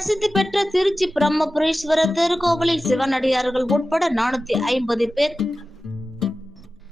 பிரசித்தி பெற்ற திருச்சி பிரம்மபுரீஸ்வரர் திருக்கோவிலில் சிவனடியார்கள் உட்பட நானூத்தி ஐம்பது பேர்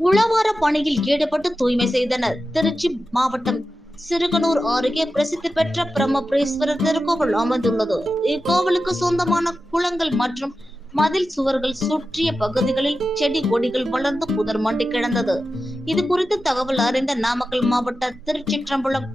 உழவார பணியில் ஈடுபட்டு தூய்மை செய்தனர். திருச்சி மாவட்டம் சிறுகனூர் அருகே பிரசித்தி பெற்ற பிரம்மபுரீஸ்வரர் திருக்கோவில் அமைந்துள்ளது. இக்கோவிலுக்கு சொந்தமான குளங்கள் மற்றும் மதில் சுவர்கள் சுற்றிய பகுதிகளில் செடி கொடிகள் வளர்ந்து புதர் மண்டி கிடந்தது. இது குறித்து தகவல் அறிந்த நாமக்கல் மாவட்ட திருச்சிற்றம்பலம்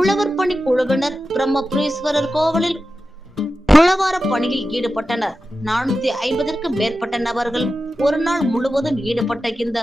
உழவர் பணி குழுவினர் பிரம்மபுரீஸ்வரர் கோவிலில் உழவார பணியில் ஈடுபட்டனர். நானூத்தி ஐம்பதற்கும் மேற்பட்ட நபர்கள் ஒரு நாள் முழுவதும் ஈடுபட்ட இந்த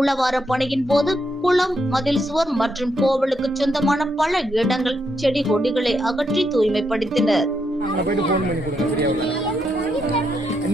உழவார பணியின் போது குளம் மதில் சுவர் மற்றும் கோவிலுக்கு சொந்தமான பல இடங்கள் செடி கொடிகளை அகற்றி தூய்மைப்படுத்தினர்.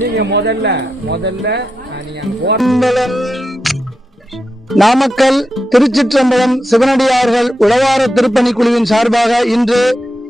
நீங்க முதல்ல முதல்ல நாமக்கல் திருச்சிற்றம்பலம் சிவனடியார்கள் உழவார திருப்பணி குழுவின் சார்பாக இன்று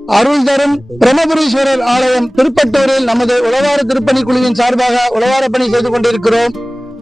அருள் தரும் பிரம்மபுரீஸ்வரர் ஆலயம் திருப்பட்டூரில் நமது உழவார திருப்பணி குழுவின் சார்பாக உழவார பணி செய்து கொண்டிருக்கிறோம்.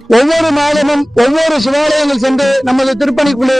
ஒவ்வொரு மாதமும் ஒவ்வொரு சிவாலயங்கள் சென்று நமது திருப்பணி குழு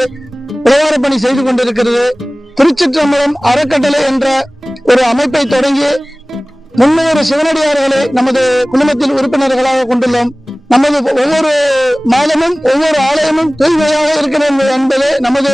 உழவார பணி செய்து கொண்டிருக்கிறது. திருச்சிற்றம்பலம் அறக்கட்டளை என்ற ஒரு அமைப்பை தொடங்கி முன்னூறு சிவனடியார்களை நமது குடும்பத்தில் உறுப்பினர்களாக கொண்டுள்ளோம். நமது ஒவ்வொரு மாதமும் ஒவ்வொரு ஆலயமும் தூய்மையாக இருக்கிறது என்பது நமது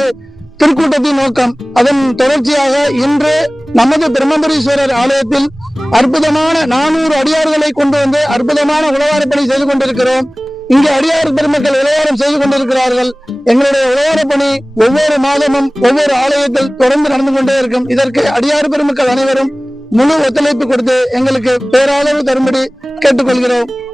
திருக்கூட்டத்தின் நோக்கம். அதன் தொடர்ச்சியாக இன்று நமது பிரம்மபுரீஸ்வரர் ஆலயத்தில் அற்புதமான நானூறு அடியார்களை கொண்டு வந்து அற்புதமான உழவாரப் பணி செய்து கொண்டிருக்கிறோம். இங்கு அடியார் பெருமக்கள் உழவாரம் செய்து கொண்டிருக்கிறார்கள். எங்களுடைய உழவாரப் பணி ஒவ்வொரு மாதமும் ஒவ்வொரு ஆலயத்தில் தொடர்ந்து நடந்து கொண்டே இருக்கும். இதற்கு அடியார் பெருமக்கள் அனைவரும் முழு ஒத்துழைப்பு கொடுத்து எங்களுக்கு பேரளவு தரும்படி கேட்டுக்கொள்கிறோம்.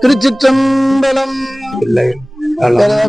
திருச்சிற்றம்பலம்.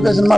பேசணுமா?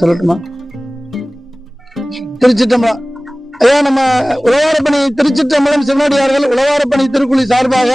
சொல்லட்டுமா? திருச்சிட்டம்பலம் ஐயா நம்ம உழவாரப்பணி திருச்சிட்டம்பலம் சிவனடியார்கள் உழவாரப்பணி திருக்குழி சார்பாக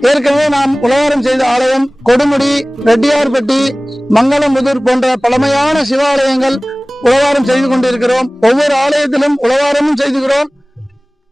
ஏற்கனவே நாம் உழவாரம் செய்த ஆலயம் கொடுமுடி ரெட்டியார்பட்டி மங்களமுதூர் போன்ற பழமையான சிவாலயங்கள் உழவாரம் செய்து கொண்டிருக்கிறோம். ஒவ்வொரு ஆலயத்திலும் உழவாரமும் செய்துகிறோம்.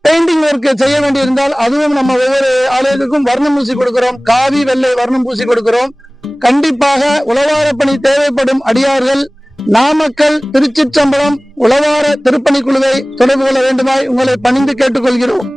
பெயிண்டிங் ஒர்க் செய்ய வேண்டியிருந்தால் அதுவும் நம்ம ஒவ்வொரு ஆலயத்துக்கும் வர்ணம் பூசி கொடுக்கிறோம். காவி வெள்ளை வர்ணம் பூசி கொடுக்கிறோம். கண்டிப்பாக உழவார பணி தேவைப்படும் அடியார்கள் நாமக்கல் திருச்சிற்றம்பலம் உழவார திருப்பணி குழுவை தொடர்பு கொள்ள வேண்டுமாய் உங்களை பணிந்து கேட்டுக்கொள்கிறோம்.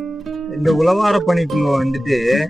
இந்த உழவார பணிக்குள்ள வந்துட்டு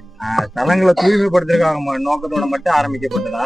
தலங்களை தூய்மைப்படுத்துறதுக்காக நோக்கத்தோட மட்டும் ஆரம்பிக்கப்பட்டதா?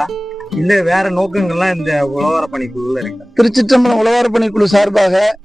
இல்ல வேற நோக்கங்கள்லாம் இந்த உழவார பணிக்குள்ள இருக்கு? திருச்சிற்றம்பலம் உழவார பணி குழு சார்பாக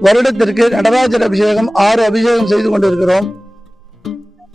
வருடத்திற்கு நடராஜர் அபிஷேகம் ஆறு அபிஷேகம் செய்து கொண்டிருக்கிறோம்.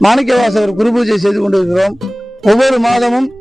மாணிக்கவாசகர் குரு பூஜை செய்து கொண்டிருக்கிறோம். ஒவ்வொரு மாதமும்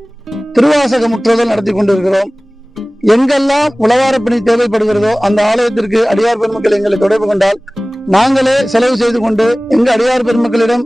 திருவாசக முற்றுதல் நடத்தி கொண்டிருக்கிறோம். எங்கெல்லாம் உழவார பணி தேவைப்படுகிறதோ அந்த ஆலயத்திற்கு அடியார் பெருமக்கள் எங்களை தொடர்பு கொண்டால் நாங்களே செலவு செய்து கொண்டு எங்க அடியார் பெருமக்களிடம்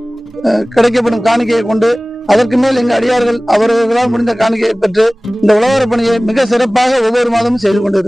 கிடைக்கப்படும் காணிக்கையை கொண்டு அதற்கு மேல் எங்க அடியார்கள் அவர்களால் முடிந்த காணிக்கையை பெற்று இந்த உழவார பணியை மிக சிறப்பாக ஒவ்வொரு மாதமும் செய்து. இந்த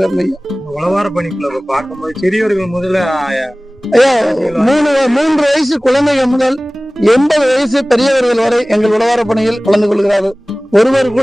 உழவார பணிக்குள்ள பார்க்கும்போது சிறியவர்கள் முதல்ல மூணு மூன்று வயசு குழந்தைகள் முதல் எண்பது வயசு பெரியவர்கள் வரை எங்கள் உழவார பணியில் கலந்து கொள்கிறார்கள் ஒருவர் கூட